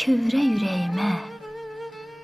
kövrə ürəyimə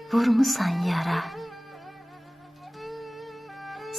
vurmusan yara.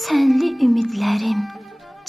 Sənli ümidlərim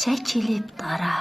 çəkilib dara.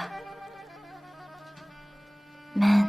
Mən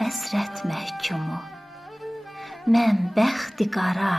həsrət məhkumu. Mən bəxti qara.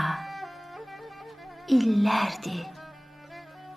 İllərdir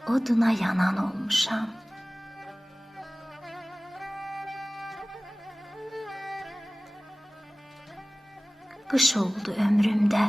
oduna yanan olmuşam. Qış oldu ömrümdə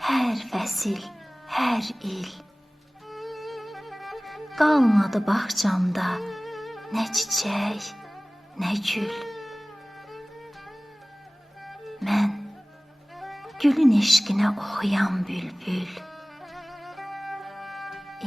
hər fəsil, hər il. Qalmadı bağçamda nə çiçək, nə gül. Mən gülün eşqinə oxuyan bülbül.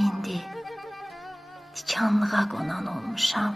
İndi tikanlığa qonan olmuşam.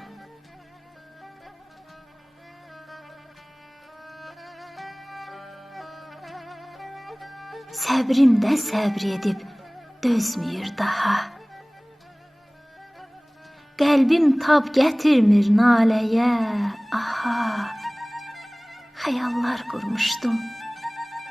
Səbrim də səbr edib dözmür daha. Qəlbim tab gətirmir naləyə, aha. Xəyallar qurmuşdum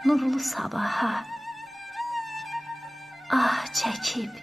nurlu sabaha. Ah çəkib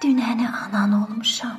dünəni anan olmuşam.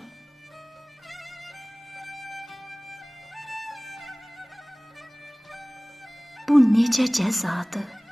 Bu necə cəzadır?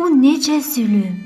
Bu necə zülüm?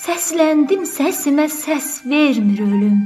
Səsləndim, səsimə səs vermir ölüm.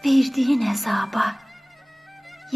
Verdiyin əzaba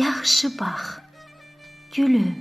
yaxşı bax, gülüm.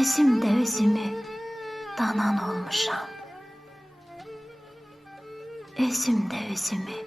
Özüm də özümü danan olmuşam. Özüm də özümü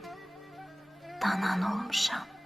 danan olmuşam.